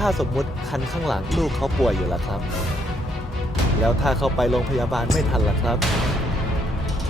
ถ้าสมมุติคันข้างหลังลูกเขาป่วยอยู่ล่ะครับ แล้วถ้าเขาไปโรงพยาบาลไม่ทันล่ะครับ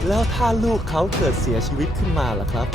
แล้วถ้าลูกเขาเกิดเสียชีวิตขึ้นมาล่ะครับ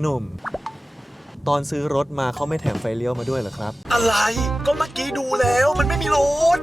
หนุ่ม ตอนซื้อรถมาเขาไม่แถมไฟเลี้ยวมาด้วยเหรอครับ อะไร ก็เมื่อกี้ดูแล้ว มันไม่มีรถ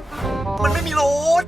มันไม่มีรถ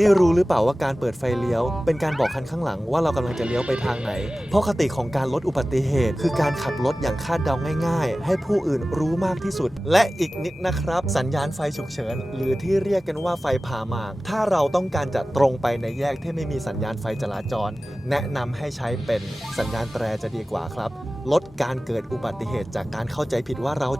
นี่รู้หรือเปล่าว่าการเปิดไฟเลี้ยว เป็นการบอกคันข้างหลังว่าเรากำลังจะเลี้ยวไปทางไหน เพราะคติของการลดอุบัติเหตุ คือการขับรถอย่างคาดเดาง่าย ๆ ให้ผู้อื่นรู้มากที่สุด และอีกนิดนะครับ สัญญาณไฟฉุกเฉิน หรือที่เรียกกันว่าไฟผ่าหมาก ถ้าเราต้องการจะตรงไปในแยกที่ไม่มีสัญญาณไฟจราจร แนะนำให้ใช้เป็นสัญญาณแตรจะดีกว่าครับลดการเกิดอุบัติเหตุจากการเข้าใจผิดว่าเรา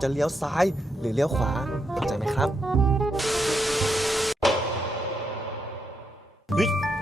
จะเลี้ยวซ้าย หรือเลี้ยวขวาเข้าใจไหมครับ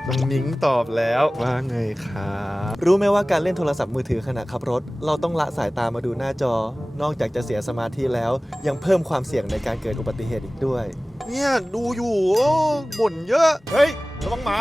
น้องนิ้งตอบแล้วว่าไงครับรู้ไหมว่าการเล่นโทรศัพท์มือถือขณะขับรถ เราต้องละสายตามาดูหน้าจอ นอกจากจะเสียสมาธิแล้ว ยังเพิ่มความเสี่ยงในการเกิดอุบัติเหตุอีกด้วย เนี่ยดูอยู่โอ้บ่นเยอะ เฮ้ยระวังหมา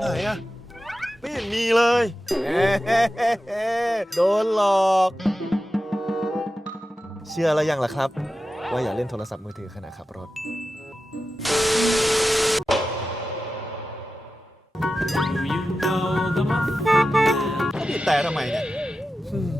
ไหนอะไม่เห็นมีเลยโดนหลอก เชื่อแล้วยังล่ะครับ ว่าอย่าเล่นโทรศัพท์มือถือขณะขับรถ บีบแต่ทำไมเนี่ยอืม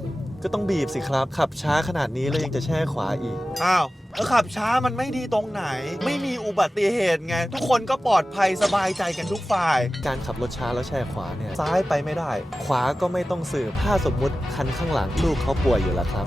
ก็ต้องบีบสิครับ ขับช้าขนาดนี้แล้วยังจะแช่ขวาอีก อ้าวแล้วขับช้ามันไม่ดีตรงไหน ไม่มีอุบัติเหตุไง ทุกคนก็ปลอดภัยสบายใจกันทุกฝ่าย การขับรถช้าแล้วแช่ขวาเนี่ย ซ้ายไปไม่ได้ ขวาก็ไม่ต้องสืบถ้าสมมุติคันข้างหลังลูกเขาป่วยอยู่ล่ะครับ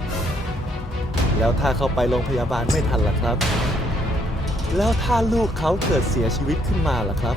แล้วถ้าเขาไปโรงพยาบาลไม่ทันล่ะครับ แล้วถ้าลูกเขาเกิดเสียชีวิตขึ้นมาล่ะครับ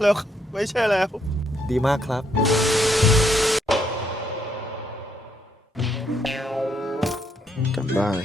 แล้ว ไม่ใช่แล้ว ดีมากครับกลับบ้าน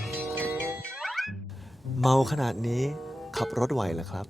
เมาขนาดนี้ขับรถไหวเหรอครับ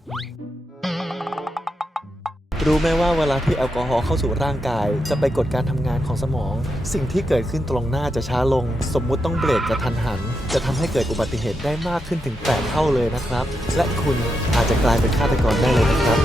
รู้ไหมว่าเวลาที่แอลกอฮอล์เข้าสู่ร่างกาย จะไปกดการทำงานของสมอง สิ่งที่เกิดขึ้นตรงหน้าจะช้าลง สมมุติต้องเบรกกระทันหัน จะทำให้เกิดอุบัติเหตุได้มากขึ้นถึง 8 เท่าเลยนะครับ และคุณอาจจะกลายเป็นฆาตกรได้เลยนะครับ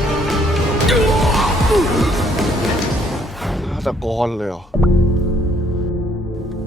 ฆาตกรเลยเหรอ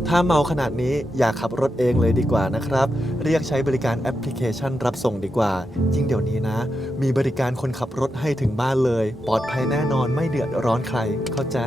ถ้าเมาขนาดนี้อย่าขับรถเองเลยดีกว่านะครับ เรียกใช้บริการแอปพลิเคชันรับส่งดีกว่า ยิ่งเดี๋ยวนี้นะ มีบริการคนขับรถให้ถึงบ้านเลย ปลอดภัยแน่นอนไม่เดือดร้อนใคร เข้าใจ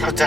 เข้าใจ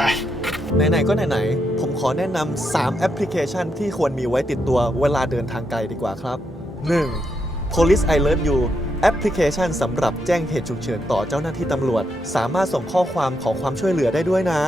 ไหนๆก็ไหนๆ ผมขอแนะนำ3แอปพลิเคชันที่ควรมีไว้ติดตัวเวลาเดินทางไกลดีกว่าครับ 1. Police I Love You แอปพลิเคชันสำหรับแจ้งเหตุฉุกเฉินต่อเจ้าหน้าที่ตำรวจ สามารถส่งข้อความขอความช่วยเหลือได้ด้วยนะ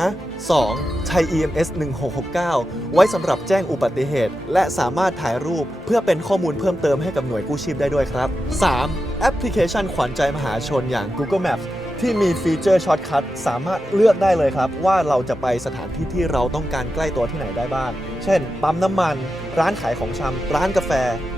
2. ไทย EMS 1669 ไว้สำหรับแจ้งอุบัติเหตุ และสามารถถ่ายรูปเพื่อเป็นข้อมูลเพิ่มเติมให้กับหน่วยกู้ชีพได้ด้วยครับ 3. แอปพลิเคชันขวัญใจมหาชนอย่าง Google Maps ที่มีฟีเจอร์ช็อตคัทสามารถเลือกได้เลยครับ ว่าเราจะไปสถานที่ที่เราต้องการใกล้ตัวที่ไหนได้บ้าง เช่น ปั๊มน้ำมัน ร้านขายของชำร้านกาแฟ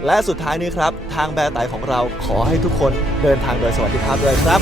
และสุดท้ายนี้ครับ ทางแบร์ไตของเราขอให้ทุกคนเดินทางโดยสวัสดิภาพด้วยครับ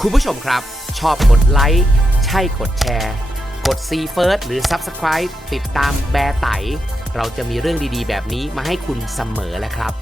คุณผู้ชมครับ ชอบกดไลค์ ใช่กดแชร์ กด See First หรือ Subscribe ติดตามแบร์ไต เราจะมีเรื่องดีๆ แบบนี้มาให้คุณเสมอแหละครับ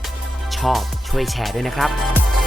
ชอบช่วยแชร์ด้วยนะครับ